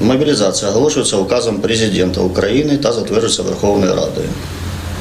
Мобілізація оголошується указом президента України та затверджується Верховною Радою.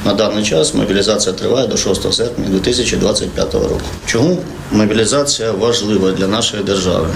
На даний час мобілізація триває до 6 серпня 2025 року. Чому мобілізація важлива для нашої держави?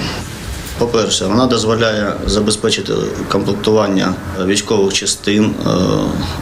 По-перше, вона дозволяє забезпечити комплектування військових частин е,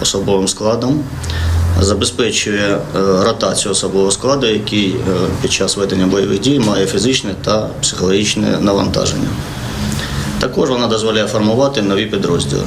особовим складом, забезпечує е, ротацію особового складу, який е, під час ведення бойових дій має фізичне та психологічне навантаження. Також вона дозволяє формувати нові підрозділи.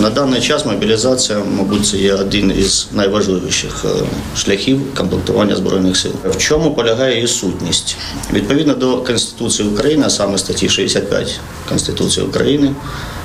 На даний час мобілізація, мабуть, це є один із найважливіших е, шляхів комплектування збройних сил. В чому полягає її сутність? Відповідно до Конституції України, а саме статті 65 Конституції України,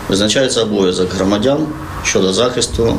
визначається обов'язок громадян щодо захисту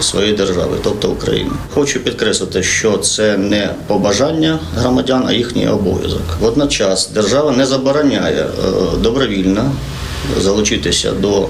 своєї держави, тобто України. Хочу підкреслити, що це не побажання громадян, а їхній обов'язок. Водночас держава не забороняє е, добровільно залучитися до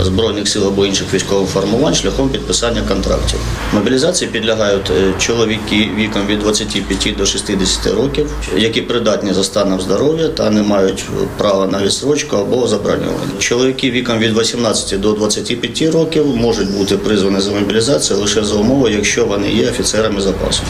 Збройних сил або інших військових формувань шляхом підписання контрактів. Мобілізації підлягають е, чоловіки віком від 25 до 60 років, які придатні за станом здоров'я та не мають права на відсрочку або забронювання. Чоловіки віком від 18 до 25 років можуть бути призвані за мобілізацію лише за умови, якщо вони є офіцерами запасу.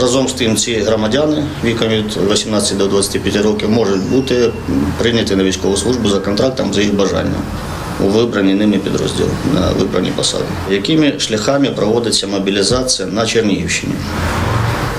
Разом з тим, ці громадяни віком від 18 до 25 років можуть бути прийняті на військову службу за контрактом за їх бажанням у вибрані ними підрозділи на вибрані посади. Якими шляхами проводиться мобілізація на Чернігівщині?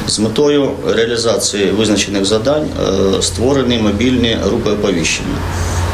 З метою реалізації визначених завдань е, створені мобільні групи оповіщення.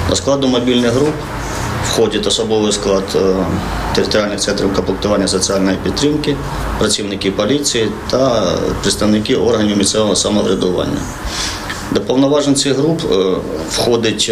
До складу мобільних груп входить особовий склад е, територіальних центрів комплектування соціальної підтримки, працівники поліції та представники органів місцевого самоврядування. До повноважень цих груп е, входить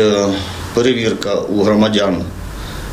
перевірка у громадян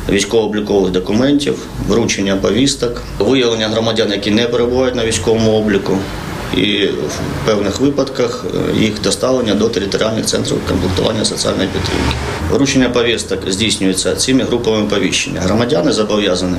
військово-облікових документів, вручення повісток, виявлення громадян, які не перебувають на військовому обліку, і в певних випадках е, їх доставлення до територіальних центрів комплектування соціальної підтримки. Вручення повісток здійснюється цими групами повіщення. Громадяни зобов'язані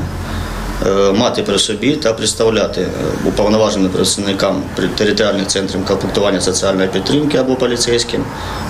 мати при собі та представляти е, уповноваженим представникам територіальних центрів комплектування соціальної підтримки або поліцейським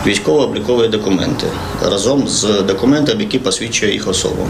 військово-облікові документи разом з документами, які посвідчують їх особу.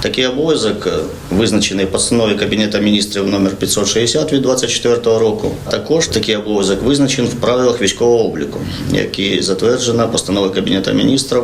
Такий обов'язок е, визначений постанові Кабінету міністрів номер 560 від 24 року. Також такий обов'язок визначений в правилах військового обліку, які затверджена постановою Кабінету міністрів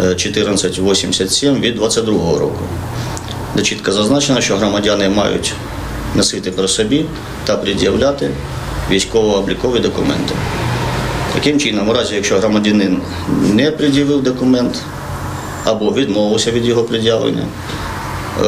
е, 1487 від 22 року де чітко зазначено, що громадяни мають носити при собі та пред'являти військово-облікові документи. Таким чином, у разі, якщо громадянин не пред'явив документ або відмовився від його пред'явлення, е,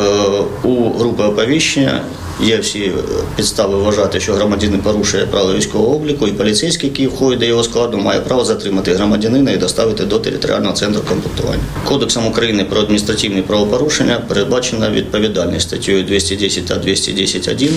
у групи оповіщення є всі підстави вважати, що громадянин порушує правила військового обліку, і поліцейський, який входить до його складу, має право затримати громадянина і доставити до територіального центру комплектування. Кодексом України про адміністративні правопорушення передбачена відповідальність статтею 210 та 210.1,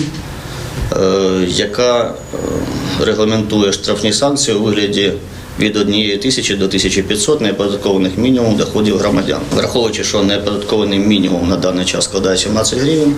е, яка е, регламентує штрафні санкції у вигляді від 1 тисячі до 1500 неоподаткованих мінімум доходів громадян. Враховуючи, що неоподаткований мінімум на даний час складає 17 гривень,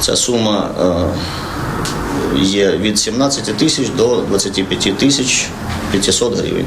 ця сума е, є від 17 тисяч до 25 тисяч 500 гривень.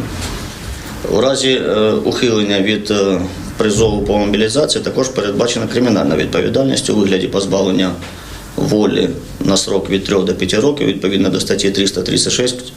У разі е, ухилення від е, призову по мобілізації також передбачена кримінальна відповідальність у вигляді позбавлення волі на срок від 3 до 5 років відповідно до статті 336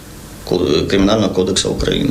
Кримінального кодексу України.